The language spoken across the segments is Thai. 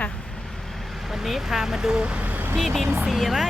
ค่ะ วันนี้พามาดูที่ดินสีไร่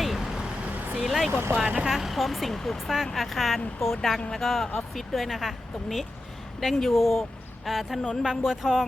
สีไร่กว่าๆนะคะ พร้อมสิ่งปลูกสร้างอาคารโกดังแล้วก็ออฟฟิศด้วยนะคะ ตรงนี้ดังอยู่ถนนบางบัวทอง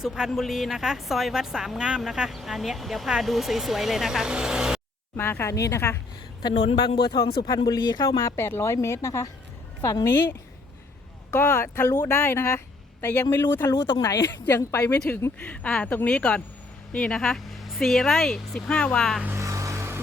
สุพรรณบุรีนะคะ ซอยวัดสามงามนะคะ อันนี้เดี๋ยวพาดูสวยๆเลยนะคะ มาค่ะนี่นะคะ ถนนบางบัวทองสุพรรณบุรีเข้ามา 800 เมตรนะคะ ฝั่งนี้ก็ทะลุได้นะคะ แต่ยังไม่รู้ทะลุตรงไหน ยังไปไม่ถึงอ่าตรงนี้ก่อน นี่นะคะสี่ไร่15วา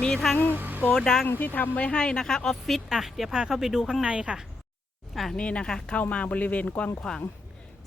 มีทั้งโกดังที่ทำไว้ให้นะคะออฟฟิศอะ เดี๋ยวพาเข้าไปดูข้างในค่ะ อะนี่นะคะ เข้ามาบริเวณกว้างขวาง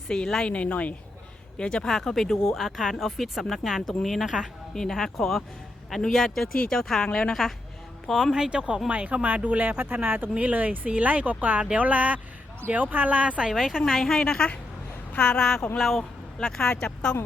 สี่ไร่หน่อยๆ เดี๋ยวจะพาเข้าไปดูอาคารออฟฟิศสำนักงานตรงนี้นะคะ นี่นะคะ ขออนุญาตเจ้าที่เจ้าทางแล้วนะคะ พร้อมให้เจ้าของใหม่เข้ามาดูแลพัฒนาตรงนี้เลยสี่ไร่กว่าๆเดี๋ยวลาเดี๋ยวพาราใส่ไว้ข้างในให้นะคะ พาราของเรา ราคาจับต้อง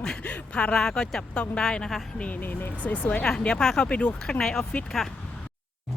พาราก็จับต้องได้นะคะ นี่นี่นี่สวยๆอะเดี๋ยวพาเข้าไปดูข้างในออฟฟิศค่ะ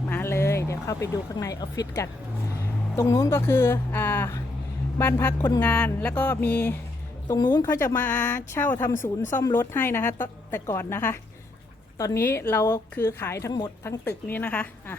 มาเลยเดี๋ยวเข้าไปดูข้างในออฟฟิศกัน ตรงนู้นก็คืออ่าบ้านพักคนงานแล้วก็มีตรงนู้นเขาจะมาเช่าทำศูนย์ซ่อมรถให้นะคะ แต่ก่อนนะคะ ตอนนี้เราคือขายทั้งหมดทั้งตึกนี้นะคะอะ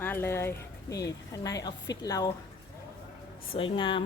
มาเลยนี่ข้างในออฟฟิศเราสวยงาม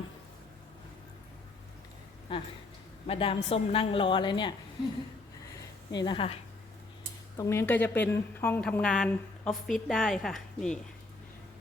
อะ มาดามส้มนั่งรอเลยเนี่ย นี่นะคะ ตรงนี้ก็จะเป็นห้องทำงานออฟฟิศได้ค่ะ นี่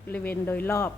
บริเวณโดยรอบ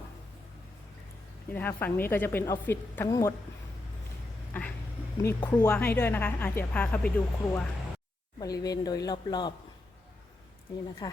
นี่นะคะ ฝั่งนี้ก็จะเป็นออฟฟิศทั้งหมดอะมีครัวให้ด้วยนะคะ อาจจะเดี๋ยวพาเข้าไปดูครัว บริเวณโดยรอบๆ นี่นะคะ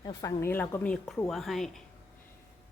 แล้วฝั่งนี้เราก็มีครัวให้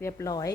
เรียบร้อย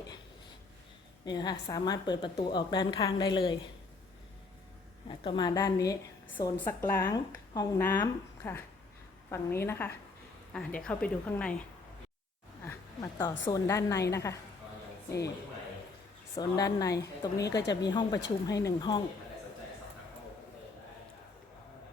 นี่นะคะ สามารถเปิดประตูออกด้านข้างได้เลยอะ ก็มาด้านนี้โซนซักล้างห้องน้ำค่ะ ฝั่งนี้นะคะอะเดี๋ยวเข้าไปดูข้างในอะมาต่อโซนด้านในนะคะนี่โซนด้านในตรงนี้ก็จะมีห้องประชุมให้หนึ่งห้อง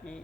นี่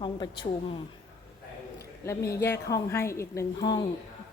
ห้องประชุม และมีแยกห้องให้อีกหนึ่งห้อง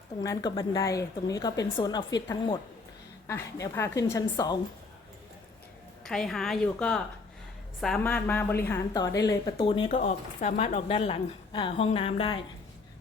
ตรงนั้นก็บันได ตรงนี้ก็เป็นโซนออฟฟิศทั้งหมดอะเดี๋ยวพาขึ้นชั้นสอง รหาอยู่ก็สามารถมาบริหารต่อได้เลย ประตูนี้ก็ออกสามารถออกด้านหลังห้องน้ำได้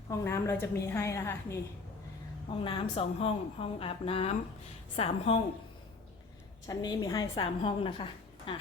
ห้องน้ำเราจะมีให้นะคะนี่ห้องน้ำสองห้อง ห้องอาบน้ำสามห้อง ชั้นนี้มีให้สามห้องนะคะอะ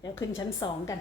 เดี๋ยวขึ้นชั้นสองกัน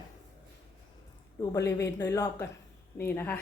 ดูบริเวณโดยรอบกันนี่นะคะ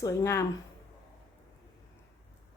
สวยงาม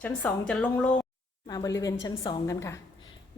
ชั้นสองจะโล่งๆมาบริเวณชั้นสองกันค่ะ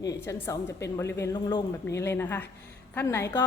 นี่ชั้นสองจะเป็นบริเวณโล่งๆแบบนี้เลยนะคะ ท่านไหนก็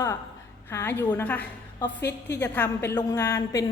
หาอยู่นะคะออฟฟิศที่จะทำเป็นโรงงานเป็น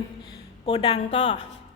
โกดังก็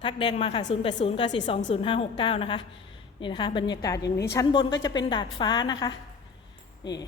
ทักแดงมาค่ะ 0 8 0 9 4 2 0 5 6 9 นะคะ นี่นะคะ บรรยากาศอย่างนี้ชั้นบนก็จะเป็นดาดฟ้านะคะ นี่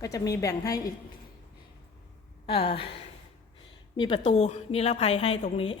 ก็จะมีแบ่งให้อีกอมีประตูนิรภัยให้ตรงนี้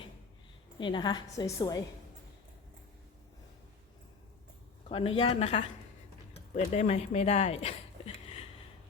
นี่นะคะ สวยๆ ขออนุญาตนะคะ เปิดได้ไหม ไม่ได้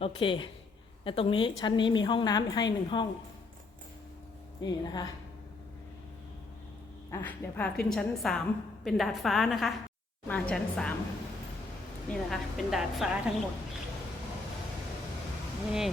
โอเค แล้วตรงนี้ชั้นนี้มีห้องน้ำให้หนึ่งห้อง นี่นะคะอะเดี๋ยวพาขึ้นชั้นสามเป็นดาดฟ้านะคะ มาชั้นสามนี่นะคะ เป็นดาดฟ้าทั้งหมด นี่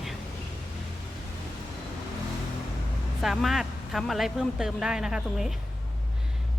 สามารถทำอะไรเพิ่มเติมได้นะคะ ตรงนี้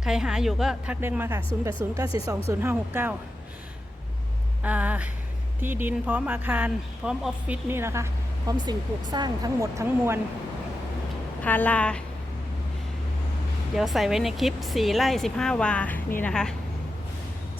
ใครหาอยู่ก็ทักเด้งมาค่ะ 0 8 0 9 4 2 0 5 6 9อ่าที่ดินพร้อมอาคารพร้อมออฟฟิศนี่นะคะ พร้อมสิ่งปลูกสร้างทั้งหมดทั้งมวลพาลาเดี๋ยวใส่ไว้ในคลิป 4ไร่15 วา นี่นะคะ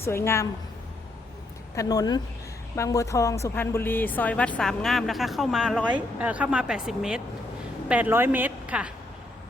สวยงาม ถนนบางบัวทองสุพรรณบุรี ซอยวัดสามงามนะคะ เข้ามาร้อยเเข้ามา 80 เมตร 800 เมตรค่ะ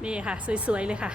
นี่ค่ะ สวย ๆ เลยค่ะ